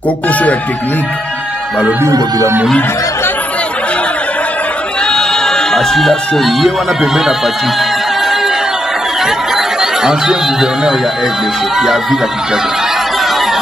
kokoso ya teknike balobi ngobila moyibi asila so ye wana pembe na fati ancien gouverneur ya rdc ya ville ya kinshasa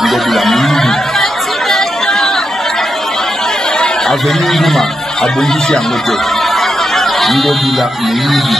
ngobila moyibi aveni nguma abongisi yango te ngobila moyibi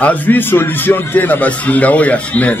azwi solution te na basinga oyo ya snel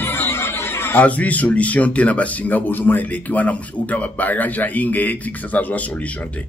azwi solution te na basinga bozomona eleki wana uta babarage ya inge eti kisasa azwa solution te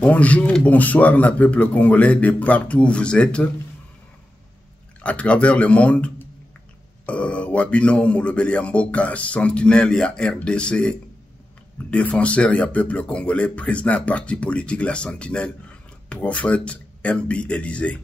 Bonjour, bonsoir la peuple congolais de partout où vous êtes, à travers le monde. Euh, Wabino Molobeli Mboka, sentinelle ya RDC, défenseur ya peuple congolais, président ya parti politique La Sentinelle, prophète MB Élysée.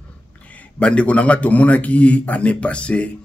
Bandeko na nga tomonaki année passée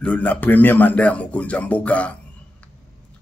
na premier mandat ya mokonzi ya mboka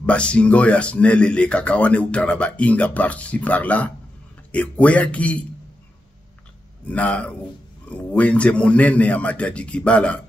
basinga oyo ya snel elekaka wana euta na bainga parci par là ekweyaki na wenze monene ya matadi kibala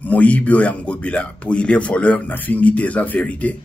moyibi oyo ya ngobila mpo il est voleur na fingi te eza verité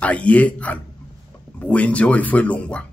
aye wenze oyo efo elongwa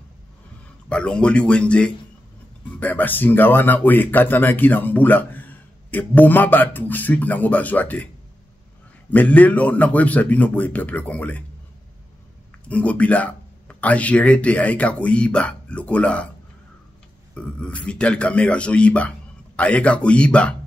balongoli wenze basinga wana oyo ekatanaki na mbula eboma bato suite nango bazwa te mais lelo nakoyebisa bino boye peuple congolais ngobila agere te aye kaka koyiba lokola euh, vital kamere azoyiba aye kaka koyiba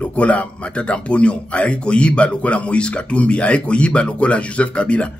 lokola matata mponio ayaki koyiba lokola moïse katumbi aye koyiba lokola joseph kabila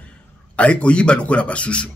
aye koyiba lokola basusu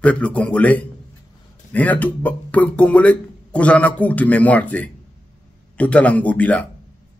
peuple congolais naye na peuple congolais kozala na courte mémoire te totala ngobila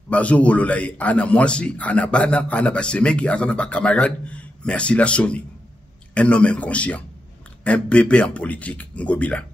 bazowolola ye ana mwasi ana bana ana basemeki aza na bacamarade merci la soni un homme inconscient un bébé en politique ngobila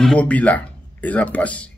ngobila eza mpasi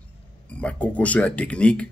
bakokoso ya technique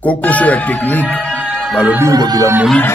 kokoso ya teknike balobi ngobila moyibi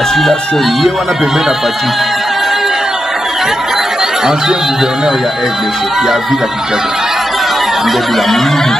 asila soi ye wana pembeni na fati ancien gouverneur ya rdc ya ville ya kinshasa ngobila moyibi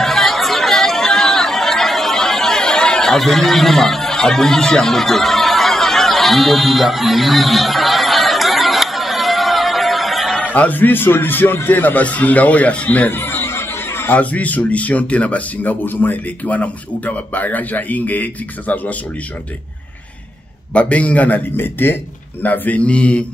aveni nguma abongisi yango te ngobila moyibi azwi solution te na basinga oyo ya snel azwi solution te na basinga bozomona eleki wana uta babarage ya inge eti kisasa azwa solution te babengi nga na limete na veni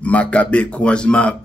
makabe croisement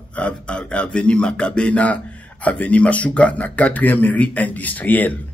aveni makabe na aveni masuka na 4e rue industrielle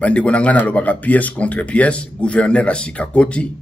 bandeko na ngai nalobaka pièce contre pièce gouverneur ya sika koti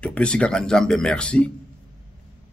topesi kaka nzambe merci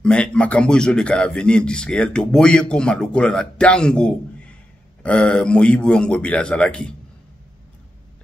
me makambo ezoleka na avenir industriel toboyi ekóma lokola na ntango uh, moyibi oyo ngobila azalaki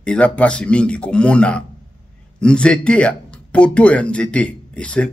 eza mpasi mingi komona nzete ya poto ya nzete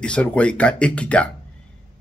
esalukwa eka ekita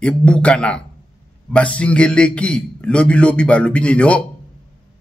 ebukana basingeleki lobilobi balobi nini o oh,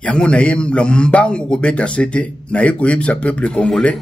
yango naye mbangu kobeta sete naye koyebisa peuple congolais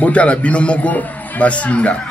botala bino moko basinga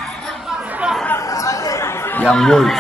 yango oyo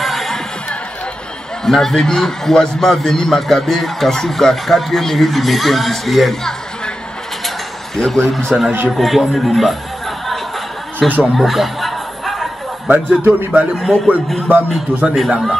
na veni croisement veni makabe kasuka 4e rue du métier industriel eye koyebisa na jekokwa mulumba soso ya mboka banzete oyo mibale moko egumbami toza na elanga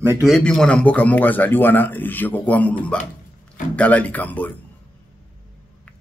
me toyebi mwana mboka moko azali wana jekokoa mulumba tala likambo oyo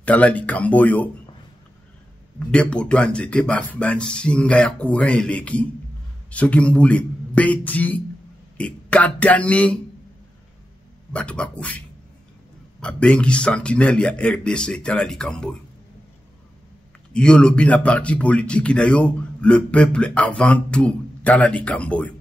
tala likambo oyo de poto ya nzete bansinga ya courant eleki soki mbula ebeti ekatani bato bakufi babengi sentinelle ya rdc tala likambo oyo yo lobi na parti politiki na yo le peuple avant tout tala likambo oyo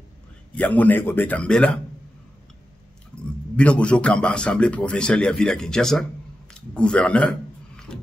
yango naye kobeta mbela bino bozokamba assemblée provinciale ya ville ya kinshasa gouverneur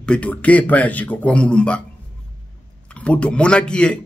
mpe toke epai ya jikokwa mulumba mpo tomonaki ye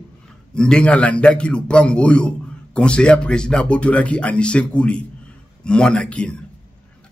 ndenge alandaki lupango oyo conseiller ya président abotolaki anise nkuli mwana kine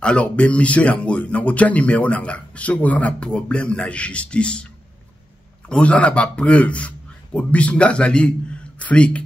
alors bemission yango oyo nakotya nimero na nga soki oza na problème na justice oza na bapreuve po bis nga azali flic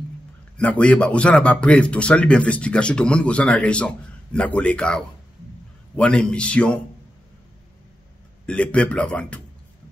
nakoyeba oza na bapreuve tosali bainvestigation tomoni koza na raison nakoleka awa wana émission le peuple avant tout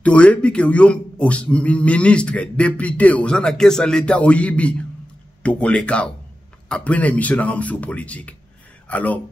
toyebi ke yo ministre député oza na kese ya leta oyibi tokoleka awa après na émission na nga mosusu politique alors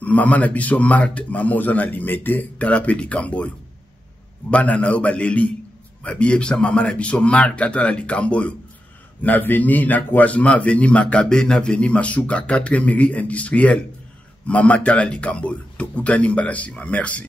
mama na biso marte mama oza na limete tala mpe likambo oyo bana na yo baleli babiyebisa mama na biso marte atala likambo oyo na veni na croisement veni makabe na veni masuka 4 miri industriel mama tala likambo oyo tokutani mbala nsima merci